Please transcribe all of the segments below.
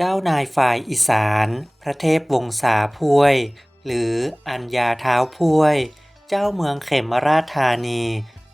เจ้านายฝ่ายอีสาน พระเทพวงศาพวยหรืออัญญาเท้าพวยเจ้าเมืองเขมราชธานี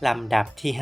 ลำดับที่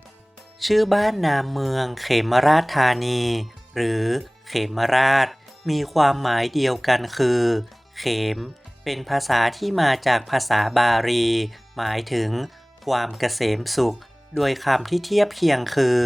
5 ชื่อบ้านนามเมืองเขมราชธานี หรือเขมราช มีความหมายเดียวกันคือ เขม เป็นภาษาที่มาจากภาษาบาลีหมายถึง ความเกษมสุข โดยคำที่เทียบเคียงคือ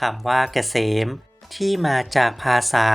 คำว่าเกษม ที่มาจากภาษา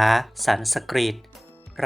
สันสกฤต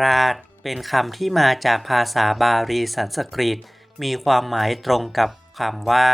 ราชเป็นคำที่มาจากภาษาบาลีสันสกฤต มีความหมายตรงกับคำว่า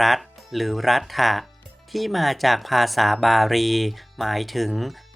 รัฐ หรือรัฐะที่มาจากภาษาบาลี หมายถึง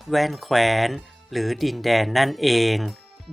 แว่นแคว้น หรือดินแดนนั่นเอง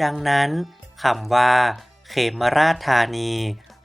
ดังนั้นคำว่า เขมราชธานี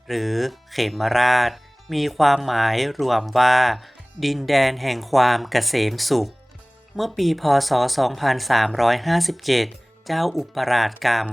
หรือเขมราช มีความหมายรวมว่า ดินแดนแห่งความเกษมสุข เมื่อปีพศ 2357 เจ้าอุปราชกรรม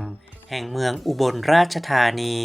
แห่งเมืองอุบลราชธานี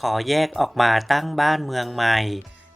ขอแยกออกมาตั้งบ้านเมืองใหม่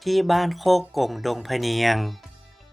ที่บ้านโคกกงดงพเนียง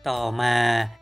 ต่อมา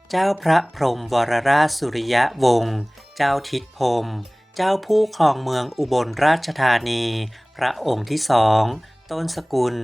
เจ้าพระพรหมวรราชสุริยะวงศ์เจ้าทิศพรมเจ้าผู้ครองเมืองอุบลราชธานี พระองค์ที่สอง ต้นสกุล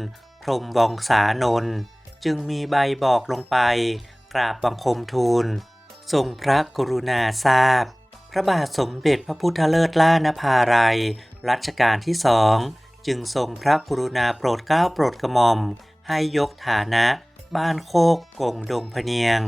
พรหมวงศานนท์จึงมีใบบอกลงไป กราบบังคมทูล ทรงพระกรุณาทราบพระบาทสมเด็จพระพุทธเลิศล่านภาลัยรัชกาลที่สองจึงทรงพระกรุณาโปรดเกล้าโปรดกระหม่อม ให้ยกฐานะ บ้านโคกกงดงพเนียง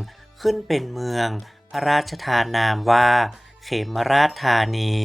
ขึ้นเป็นเมือง พระราชทานนามว่า เขมราชธานี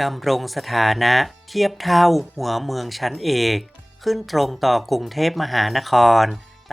ดำรงสถานะเทียบเท่าหัวเมืองชั้นเอก ขึ้นตรงต่อกรุงเทพมหานคร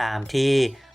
ตามที่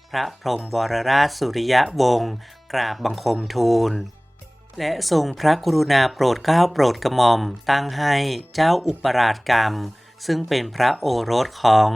พระพรหมวรราชสุริยะวงศ์ กราบบังคมทูล และทรงพระกรุณาโปรดเกล้าโปรดกระหม่อมตั้งให้เจ้าอุปราชกรรม ซึ่งเป็นพระโอรสของ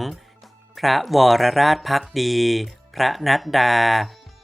พระวรราชพักดี พระนัดดา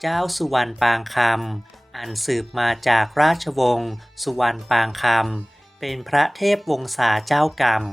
เจ้าสุวรรณปางคำอันสืบมาจากราชวงศ์สุวรรณปางคำเป็นพระเทพวงศาเจ้ากรรม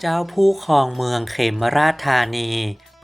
เจ้าผู้ครองเมืองเขมราชธานี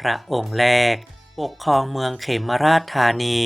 พระองค์แรก ปกครองเมืองเขมราชธานี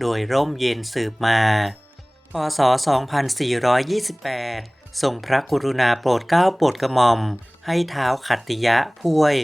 โดยร่มเย็นสืบมา พศ 2428 ทรงพระกรุณาโปรดเกล้าโปรดกระหม่อม ให้เท้าขัตติยะพวย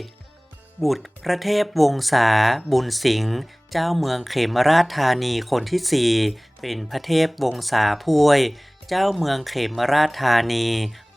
บุตรพระเทพวงศาบุญสิงห์เจ้าเมืองเขมราชธานีคนที่สี่เป็นพระเทพวงศาพวย เจ้าเมืองเขมราชธานี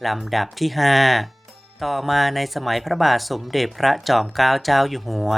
ลำดับที่ห้าต่อมาในสมัยพระบาทสมเด็จพระจอมเกล้าเจ้าอยู่หัว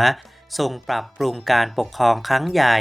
ทรงปรับปรุงการปกครองครั้งใหญ่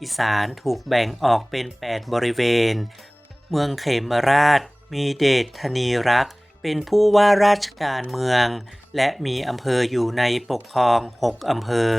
อีสานถูกแบ่งออกเป็น 8 บริเวณ เมืองเขมราช มีเดชธนีรักษ์เป็นผู้ว่าราชการเมือง และมีอำเภออยู่ในปกครอง 6 อำเภอ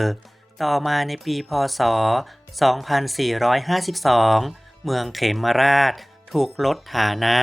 ต่อมาในปีพศ 2452 เมืองเขมราชถูกลดฐานะ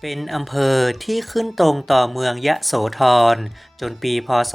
เป็นอำเภอที่ขึ้นตรงต่อเมืองยะโสธร จนปีพศ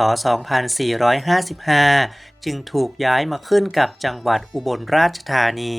2455 จึงถูกย้ายมาขึ้นกับจังหวัดอุบลราชธานี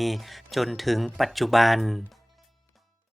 จนถึงปัจจุบัน